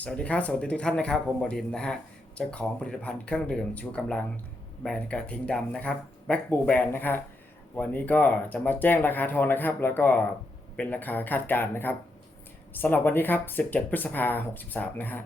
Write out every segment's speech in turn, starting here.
สวัสดีครับ สวัสดีทุกท่านนะครับ ผมบดินทร์นะฮะ เจ้าของผลิตภัณฑ์เครื่องดื่มชูกำลังแบรนด์กระทิงดำนะครับแบ็กบูแบรนด์นะครับวันนี้ก็จะมาแจ้งราคาทองนะครับ แล้วก็เป็นราคาคาดการณ์นะครับสำหรับวันนี้ครับ 17 พฤษภาคม63 นะฮะ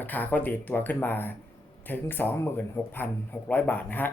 ราคาก็ดีดตัวขึ้นมาถึง 26,600 บาทนะฮะ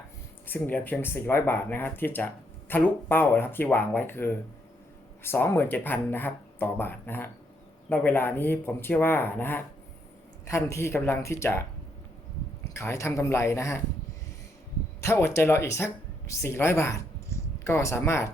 ซึ่งเหลือเพียง 400 บาทนะฮะที่จะทะลุเป้านะครับที่วางไว้คือ 27,000 นะครับ ต่อบาทนะฮะณเวลานี้ผมเชื่อว่านะฮะ ท่านที่กำลังที่จะขายทำกำไรนะฮะ ถ้าอดใจรออีกสัก 400 บาท ก็สามารถ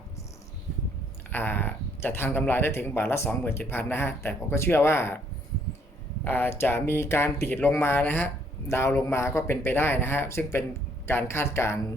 าจะทำกำไรได้ถึงบาทละ 27,000 นะฮะ แต่ผมก็เชื่อว่าาจะมีการตีดลงมานะฮะ ดาวลงมาก็เป็นไปได้นะฮะ ซึ่งเป็นการคาดการณ์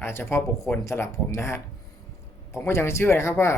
อาเฉพาะบุคคลสำหรับผมนะฮะ ผมก็ยังเชื่อนะครับว่า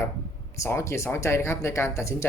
สองจิตสองใจนะครับในการตัดสินใจ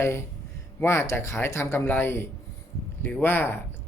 ว่าจะขายทำกำไร หรือว่า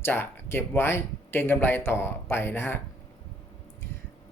จะเก็บไว้เก็งกำไรต่อไปนะฮะ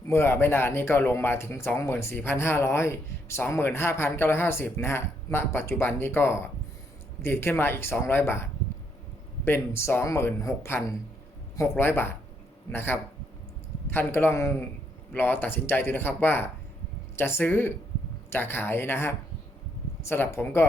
เมื่อไม่นานนี้ก็ลงมาถึง 24,500 25,950 นะฮะ ณ ปัจจุบันนี้ก็ดีดขึ้นมาอีก 200 บาท เป็น 26,600 บาทนะครับ ท่านก็ลองรอตัดสินใจดูนะครับว่าจะซื้อจะขายนะฮะสำหรับผมก็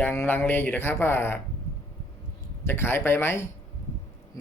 ยังลังเลอยู่นะครับว่า จะขายไปไหม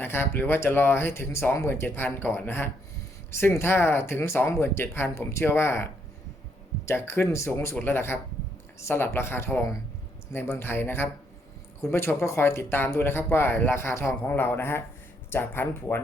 นะครับหรือว่าจะรอให้ถึง 27,000 ก่อนนะฮะซึ่งถ้าถึง 27,000 ผมเชื่อว่า จะขึ้นสูงสุดแล้วนะครับสลับราคาทองในเมืองไทยนะครับ คุณผู้ชมก็คอยติดตามดูนะครับว่าราคาทองของเรานะฮะจะพันผวน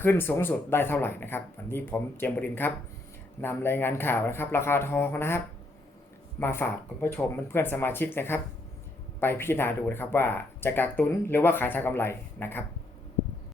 ขึ้นสูงสุดได้เท่าไหร่นะครับ วันนี้ผมเจมส์บรินทร์ครับนำรายงานข่าวนะครับ ราคาทองนะครับ มาฝากคุณผู้ชมเพื่อนๆสมาชิกนะครับ ไปพิจารณาดูนะครับว่าจะกักตุนหรือว่าขายทางกำไรนะครับ